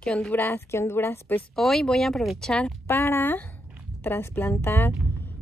¿Qué Honduras? ¿Qué Honduras? Pues hoy voy a aprovechar para trasplantar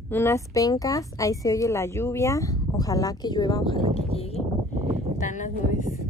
unas pencas. Ahí se oye la lluvia. Ojalá que llueva, ojalá que llegue. Están las nubes.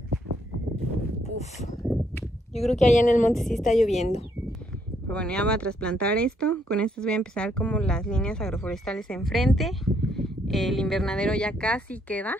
Uf. Yo creo que allá en el monte sí está lloviendo. Pero bueno, ya voy a trasplantar esto. Con estos voy a empezar como las líneas agroforestales enfrente. El invernadero ya casi queda.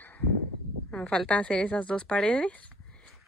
Me falta hacer esas dos paredes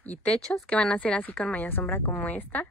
y techos que van a ser así con malla sombra como esta.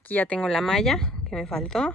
Aquí ya tengo la malla que me faltó.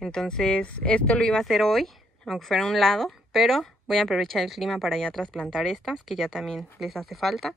Entonces esto lo iba a hacer hoy, aunque fuera un lado, pero voy a aprovechar el clima para ya trasplantar estas, que ya también les hace falta.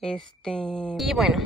Este, y bueno,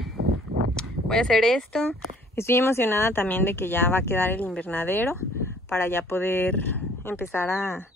voy a hacer esto. Estoy emocionada también de que ya va a quedar el invernadero para ya poder empezar a,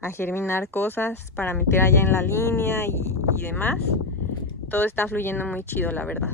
a germinar cosas para meter allá en la línea y demás. Todo está fluyendo muy chido, la verdad.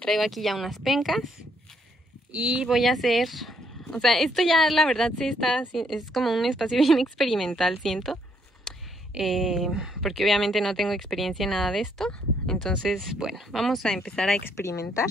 Traigo aquí ya unas pencas y voy a hacer, o sea, esto ya la verdad sí está, es como un espacio bien experimental, siento. Eh, porque obviamente no tengo experiencia en nada de esto. Entonces, bueno, vamos a empezar a experimentar.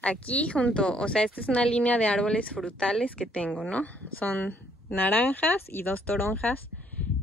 Aquí junto, o sea, esta es una línea de árboles frutales que tengo, ¿no? Son naranjas y dos toronjas.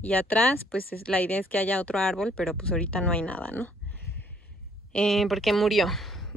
Y atrás, pues es, la idea es que haya otro árbol, pero pues ahorita no hay nada, ¿no? Eh, porque murió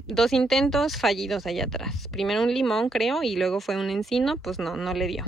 dos intentos fallidos allá atrás. Primero un limón, creo, y luego fue un encino, pues no, no le dio.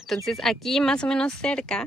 Entonces aquí más o menos cerca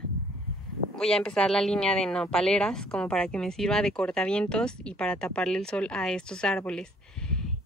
voy a empezar la línea de nopaleras como para que me sirva de cortavientos y para taparle el sol a estos árboles.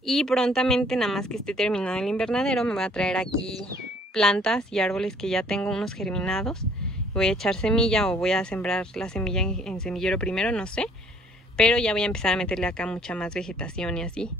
Y prontamente, nada más que esté terminado el invernadero, me voy a traer aquí plantas y árboles que ya tengo unos germinados. Voy a echar semilla o voy a sembrar la semilla en, semillero primero, no sé pero ya voy a empezar a meterle acá mucha más vegetación y así.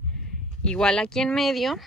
Igual aquí en medio,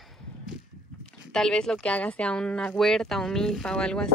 tal vez lo que haga sea una huerta o milfa o algo así,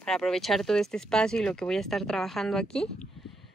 para aprovechar todo este espacio y lo que voy a estar trabajando aquí,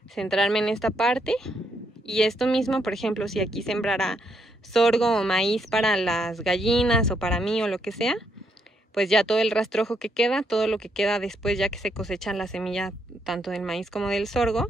centrarme en esta parte. Y esto mismo, por ejemplo, si aquí sembrara sorgo o maíz para las gallinas o para mí o lo que sea, pues ya todo el rastrojo que queda, todo lo que queda después ya que se cosechan la semilla tanto del maíz como del sorgo,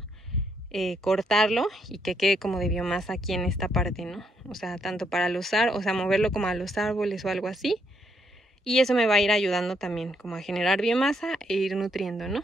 eh, cortarlo y que quede como de biomasa aquí en esta parte, ¿no? O sea, tanto para los o sea, moverlo como a los árboles o algo así. Y eso me va a ir ayudando también como a generar biomasa e ir nutriendo, ¿no?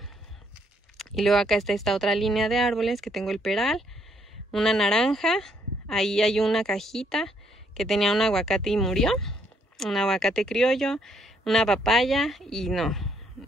Y luego acá está esta otra línea de árboles que tengo el peral, una naranja, ahí hay una cajita que tenía un aguacate y murió, un aguacate criollo, una papaya y no,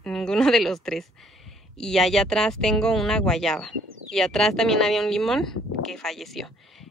ninguno de los tres. Y allá atrás tengo una guayaba y atrás también había un limón que falleció.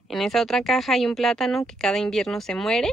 En esa otra caja hay un plátano que cada invierno se muere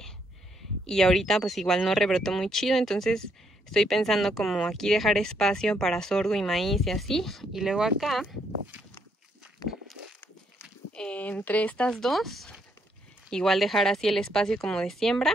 y ahorita pues igual no rebrotó muy chido, entonces estoy pensando como aquí dejar espacio para sorgo y maíz y así. Y luego acá, entre estas dos, igual dejar así el espacio como de siembra.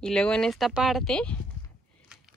Y luego en esta parte,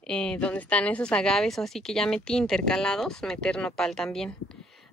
eh, donde están esos agaves o así que ya metí intercalados, meter nopal también.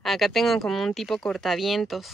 Acá tengo como un tipo cortavientos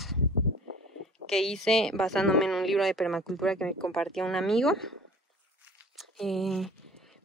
que hice basándome en un libro de permacultura que me compartió un amigo. Eh,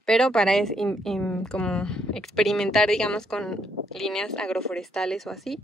pero para es, como experimentar, digamos, con líneas agroforestales o así,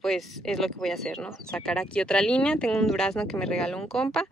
pues es lo que voy a hacer, ¿no? Sacar aquí otra línea, tengo un durazno que me regaló un compa,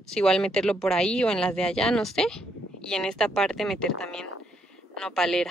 pues igual meterlo por ahí o en las de allá, no sé, y en esta parte meter también nopalera.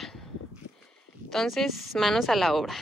Entonces, manos a la obra.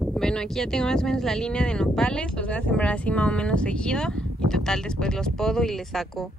Bueno, aquí ya tengo más o menos la línea de nopales, los voy a sembrar así más o menos seguido y total después los podo y les saco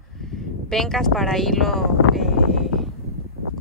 pencas para irlo eh,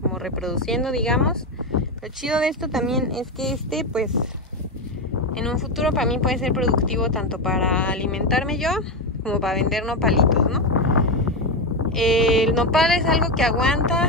como reproduciendo, digamos. Lo chido de esto también es que este, pues, en un futuro para mí puede ser productivo tanto para alimentarme yo como para vender nopalitos, ¿no? El nopal es algo que aguanta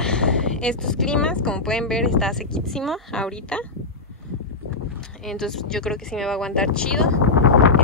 estos climas, como pueden ver está sequísimo ahorita, entonces yo creo que sí me va a aguantar chido.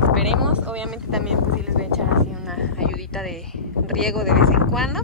Esperemos. Obviamente también pues sí les voy a echar así una ayudita de riego de vez en cuando.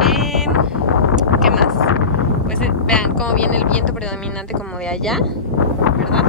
Em, ¿Qué más? Pues eh, vean cómo viene el viento predominante como de allá, ¿verdad?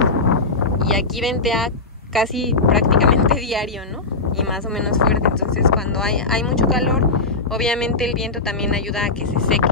Y aquí ventea casi prácticamente diario, ¿no? Y más o menos fuerte. Entonces cuando hay, hay mucho calor, obviamente el viento también ayuda a que se seque.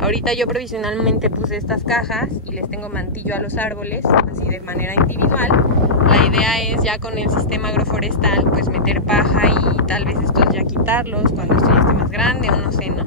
Ahorita yo provisionalmente puse estas cajas y les tengo mantillo a los árboles, así de manera individual. La idea es ya con el sistema agroforestal, pues meter paja y tal vez estos ya quitarlos cuando esto ya esté más grande o no sé, ¿no?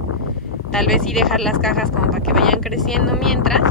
Tal vez sí dejar las cajas como para que vayan creciendo mientras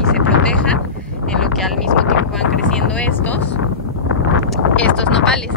y se protejan en lo que al mismo tiempo van creciendo estos, estos nopales.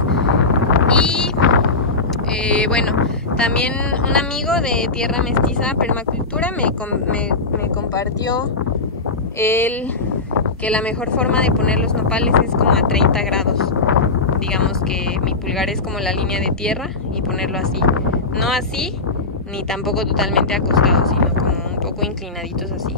Y eh, bueno, también un amigo de Tierra Mestiza Permacultura me, me, compartió el que la mejor forma de poner los nopales es como a 30 grados. Digamos que mi pulgar es como la línea de tierra y ponerlo así. No así, ni tampoco totalmente acostado, sino como un poco inclinaditos así.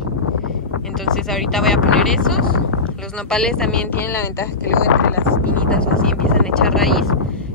Entonces ahorita voy a poner esos. Los nopales también tienen la ventaja que luego entre las espinitas o así empiezan a echar raíz,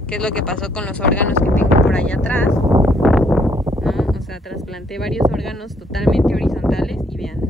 que es lo que pasó con los órganos que tengo por allá atrás. O sea, trasplanté varios órganos totalmente horizontales y vean,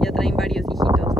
ya traen varios hijitos,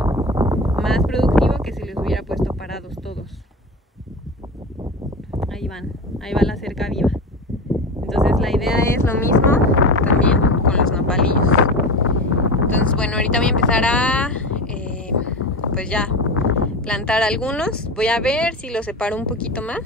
Más productivo que si les hubiera puesto parados todos. Ahí van, ahí va la cerca viva. Entonces la idea es lo mismo también con los nopalillos. Entonces bueno, ahorita voy a empezar a eh, pues ya plantar algunos. Voy a ver si los separo un poquito más.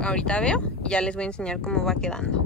Ahorita veo y ya les voy a enseñar cómo va quedando.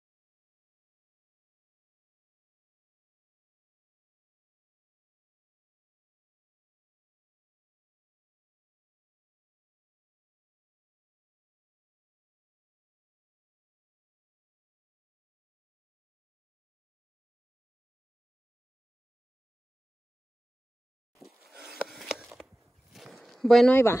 Bueno, ahí va.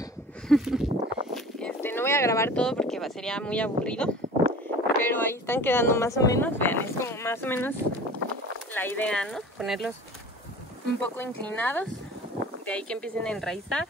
Este, no voy a grabar todo porque sería muy aburrido. Pero ahí están quedando más o menos. Vean, es como más o menos la idea, ¿no? Ponerlos un poco inclinados. De ahí que empiecen a enraizar.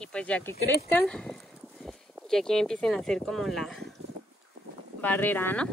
Y pues ya que crezcan. Y aquí empiecen a hacer como la barrera, ¿no?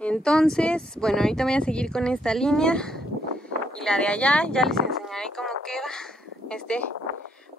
Entonces, bueno, ahorita voy a seguir con esta línea. Y la de allá ya les enseñaré cómo queda este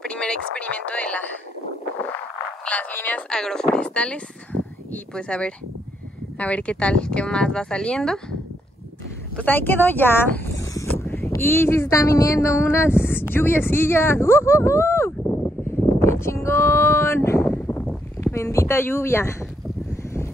primer experimento de la, las líneas agroforestales y pues a ver, a ver qué tal, qué más va saliendo. Pues ahí quedó ya. Y si se están viniendo unas lluviecillas. ¡Uh, qué chingón! Bendita lluvia.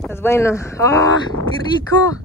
Pues bueno, ¡ah! ¡Qué rico!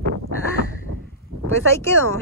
Pues ahí quedó.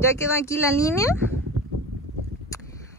Ya quedó aquí la línea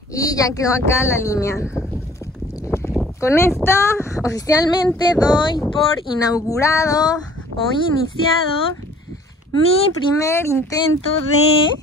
y ya quedó acá la línea. Con esto oficialmente doy por inaugurado o iniciado mi primer intento de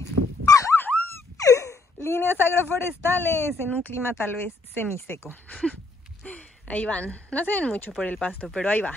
líneas agroforestales en un clima tal vez semiseco. Ahí van. No se ven mucho por el pasto, pero ahí va.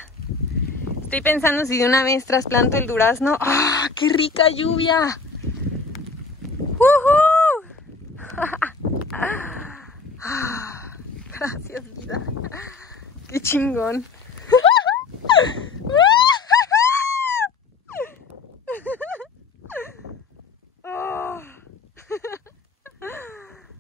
Estoy pensando si de una vez trasplanto el durazno. ¡Ah, qué rica lluvia! Gracias, vida. Qué chingón.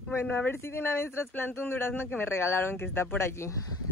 Bueno, a ver si de una vez trasplanto un durazno que me regalaron que está por allí.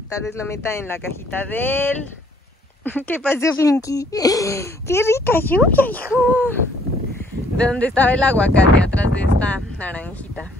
Tal vez lo meta en la cajita de él. ¿Qué pasó, Flinky? ¡Qué rica lluvia, hijo! De dónde estaba el aguacate, atrás de esta naranjita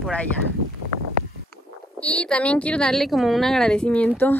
por allá. Y también quiero darle como un agradecimiento,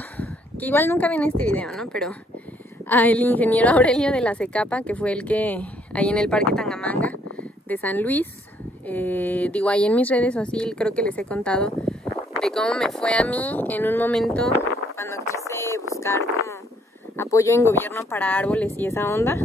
que igual nunca ven este video, ¿no? Pero al ingeniero Aurelio de la Secapa, que fue el que ahí en el Parque Tangamanga de San Luis, eh, digo ahí en mis redes así, creo que les he contado de cómo me fue a mí en un momento cuando quise buscar como apoyo en gobierno para árboles y esa onda,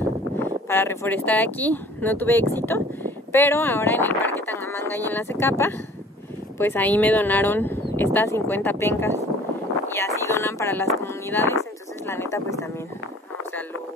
para reforestar aquí, no tuve éxito, pero ahora en el Parque Tangamanga y en la Secapa pues ahí me donaron estas 50 pencas y así donan para las comunidades, entonces la neta pues también, o sea, lo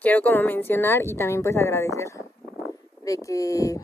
quiero como mencionar y también pues agradecer de que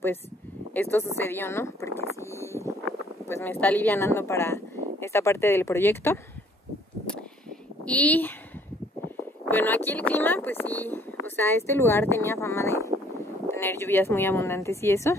pues esto sucedió, ¿no? Porque sí, pues me está alivianando para esta parte del proyecto. Y bueno, aquí el clima, pues sí, o sea, este lugar tenía fama de tener lluvias muy abundantes y eso,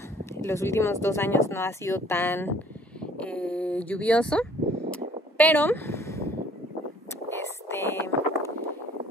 los últimos dos años no ha sido tan eh, lluvioso, pero este,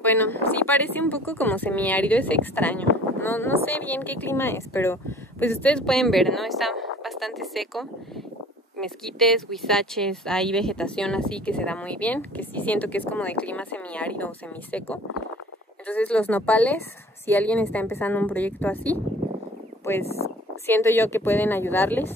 bueno, sí parece un poco como semiárido, es extraño. No, sé bien qué clima es, pero pues ustedes pueden ver, ¿no? Está bastante seco. Mezquites, huizaches, hay vegetación así que se da muy bien, que sí siento que es como de clima semiárido o semiseco. Entonces los nopales, si alguien está empezando un proyecto así, pues siento yo que pueden ayudarles.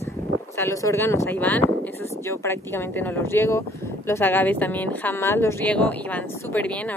O sea, los órganos ahí van, esos yo prácticamente no los riego. Los agaves también jamás los riego y van súper bien.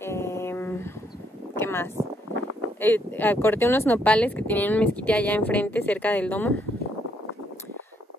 Eh, ¿Qué más? Eh, corté unos nopales que tenían un mezquite allá enfrente, cerca del domo.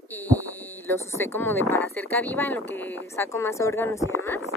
Y los usé como de para hacer viva en lo que saco más órganos y demás.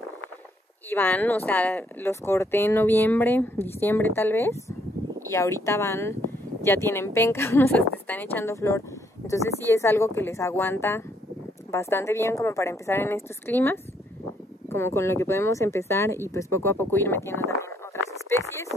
Y van, o sea, los corté en noviembre, diciembre tal vez. Y ahorita van, ya tienen penca, unos hasta están echando flor. Entonces sí es algo que les aguanta bastante bien como para empezar en estos climas. Como con lo que podemos empezar y pues poco a poco ir metiendo también otras especies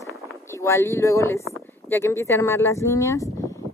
igual y luego les, ya que empiece a armar las líneas,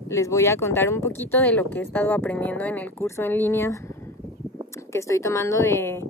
les voy a contar un poquito de lo que he estado aprendiendo en el curso en línea que estoy tomando de,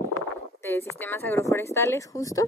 sistemas agroforestales justo,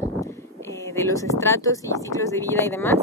eh, de los estratos y ciclos de vida y demás,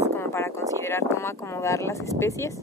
considerar cómo acomodar las especies.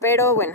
Pero bueno,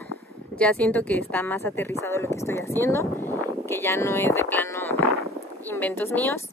ya siento que está más aterrizado lo que estoy haciendo, que ya no es de plano inventos míos,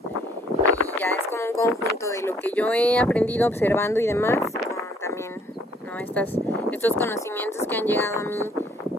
ya es como un conjunto de lo que yo he aprendido observando y demás, con también ¿no? Estas, estos conocimientos que han llegado a mí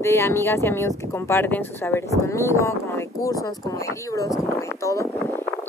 de amigas y amigos que comparten sus saberes conmigo, como de cursos, como de libros, como de todo,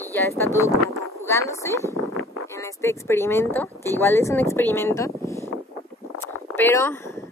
y ya está todo como conjugándose este experimento, que igual es un experimento, pero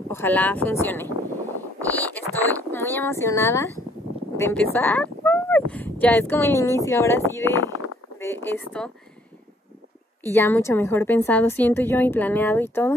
ojalá funcione. Y estoy muy emocionada de empezar. Ya es como el inicio ahora sí de, de esto y ya mucho mejor pensado siento yo y planeado y todo.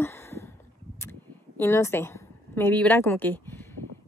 Y no sé, me vibra como que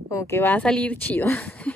como que va a salir chido.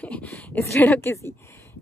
Espero que sí.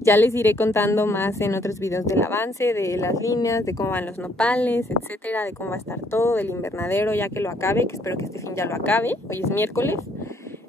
Ya les iré contando más en otros videos del avance, de las líneas, de cómo van los nopales, etcétera, de cómo va a estar todo, del invernadero ya que lo acabe, que espero que este fin ya lo acabe. Hoy es miércoles.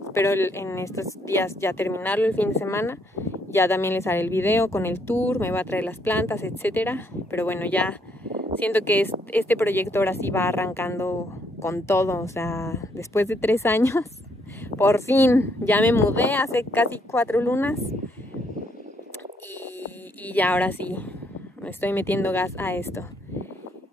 Espero en estos días ya terminarlo el fin de semana ya también les haré el video con el tour, me va a traer las plantas, etcétera. Pero bueno, ya siento que este proyecto ahora sí va arrancando con todo. O sea, después de tres años, por fin ya me mudé hace casi cuatro lunas. Y, ya ahora sí, estoy metiendo gas a esto.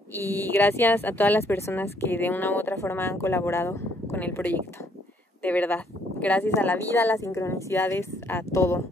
Y gracias a todas las personas que de una u otra forma han colaborado con el proyecto. De verdad. Gracias a la vida, a las sincronicidades, a todo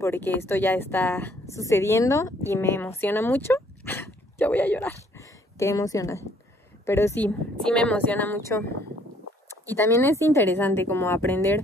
porque esto ya está sucediendo y me emociona mucho. ya voy a llorar. Qué emociona. Pero sí, sí me emociona mucho. Y también es interesante como aprender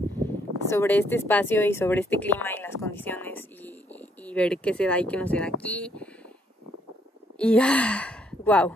sobre este espacio y sobre este clima y las condiciones ver qué se da y qué no se da aquí. Y wow,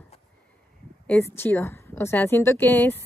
es chido. O sea, siento que es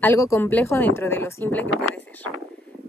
algo complejo dentro de lo simple que puede ser.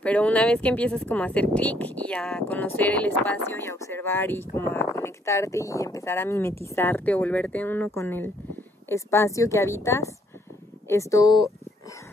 Pero una vez que empiezas como a hacer clic y a conocer el espacio y a observar y como a conectarte y empezar a mimetizarte o volverte uno con el espacio que habitas, esto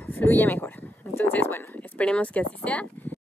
fluye mejor. Entonces, bueno, esperemos que así sea.